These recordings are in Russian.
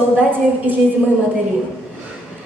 солдатів і слізьми матерів.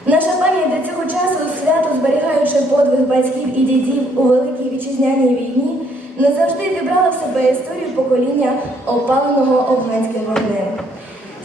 Наша пам'ять до цього часу, свято зберігаючи подвиг батьків і дідів у Великій Вітчизняній війні, не завжди вібрала в себе історію покоління, опаленого афганським вогнем.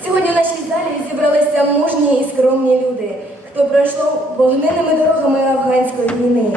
Сьогодні в нашій залі зібралися мужні і скромні люди, хто пройшов вогненними дорогами афганської війни.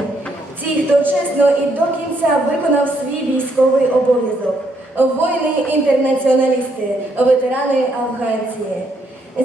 Ті, хто чесно і до кінця виконав свій військовий обов'язок. Воїни-інтернаціоналісти, ветерани афганці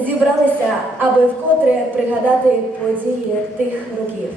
зібралися, аби вкотре пригадати події тих років.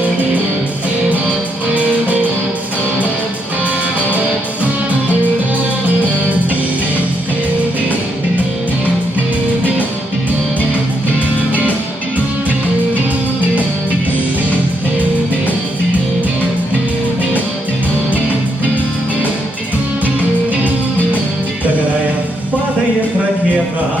Падает ракета,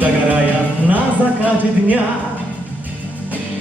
Догорая на закате дня,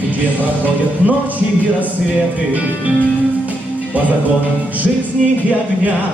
Где проходят ночи и рассветы По законам жизни и огня.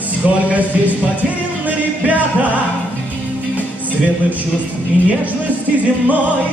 Сколько здесь потеряно, ребята, Светлых чувств и нежности земной,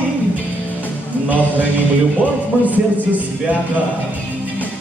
Но храним любовь мы в сердце свято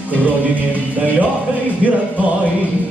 К родине далекой и родной.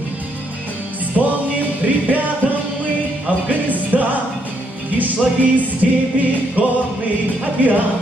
Вспомним, ребята, мы Афганистан, И шлаги степи, горный океан,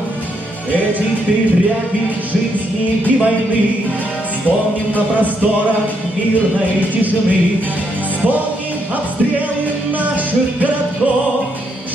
Эти передряги жизни и войны. Вспомним на просторах мирной тишины, Вспомним обстрелы наших городков,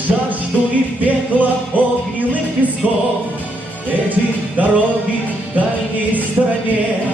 Жажду и пекло огненных песков. Эти дороги в дальней стороне,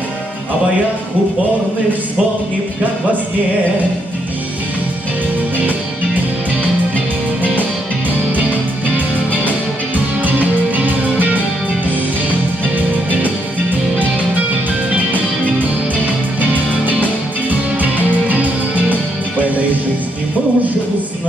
О боях упорных вспомним, как во сне.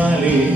Узнали,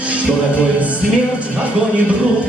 Что такое смерть, огонь и друг.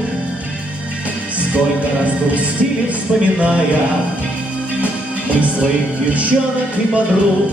Сколько раз грустили, вспоминая Мы своих девчонок и подруг.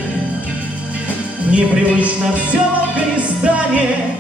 Непривычно все в Афганистане,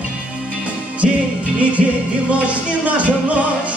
День и день, и ночь, не наша ночь.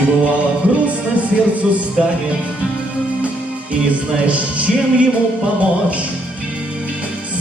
И бывало грустно сердцу станет, И не знаешь, чем ему помочь.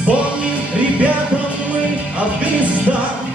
Вспомним, ребята, Афганистан,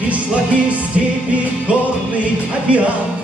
И шлаги степи, горный океан,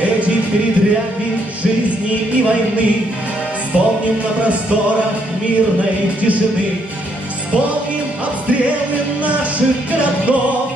Эти передряги жизни и войны. Вспомним на просторах мирной тишины, Вспомним обстрелы наших городков,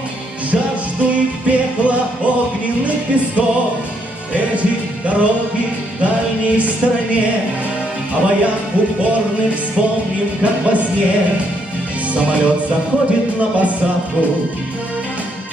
Жажду и пекло огненных песков, Эти дороги в дальней стороне, О боях заходит на посадку,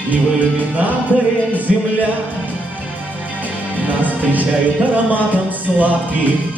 И в иллюминаторе земля Нас встречают ароматом сладким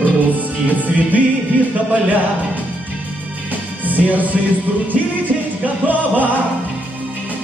Русские цветы и тополя. Сердце из груди лететь готово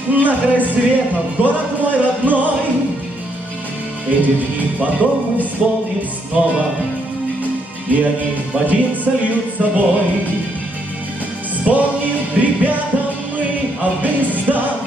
На край света, в город мой родной. Эти дни потом мы вспомним снова, И они в один сольют собой. Вспомним, ребята, мы Афганистан,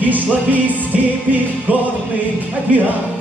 И степи, горный океан.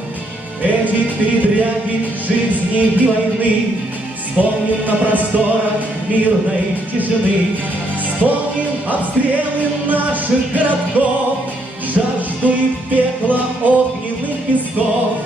Эти передряги жизни и войны Вспомним на просторах мирной тишины. Вспомним обстрелы наших городков, Жажду и пекло огненных песков.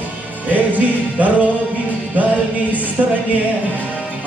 Эти дороги в дальней стороне,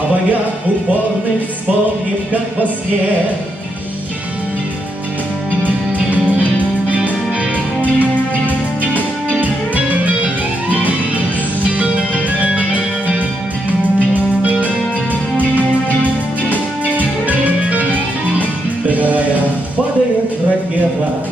О боях упорных вспомним, как во сне. Догорая, падает ракета,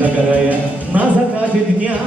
Догорая на закате дня,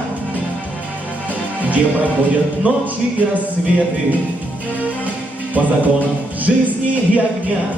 Где проходят ночи и рассветы По законам жизни и огня.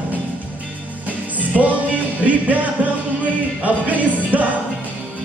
Вспомним, ребята, мы Афганистан,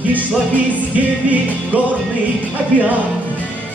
кишлаки, степи, горный океан.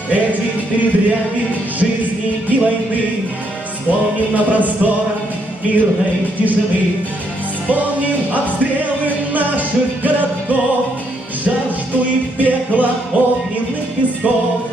Эти передряги жизни и войны. Вспомним на просторах мирной тишины. Вспомним обстрелы наших городков. Жажду и пекло огненных песков.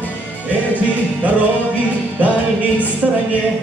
Эти дороги в дальней стороне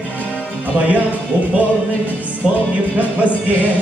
О боях упорных вспомним, как во сне.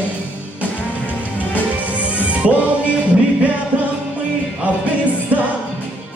Вспомним, ребята, мы Афганистан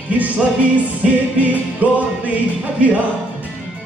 Кишлаки, степи, горный океан.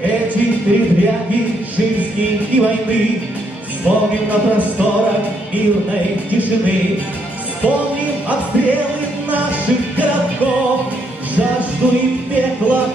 Эти передряги жизни и войны Вспомним на просторах мирной тишины. Вспомним обстрелы наших городков Жажду и пекло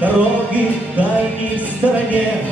дороги в дальней стороне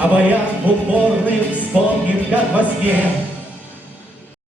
О боях упорных вспомним, как во сне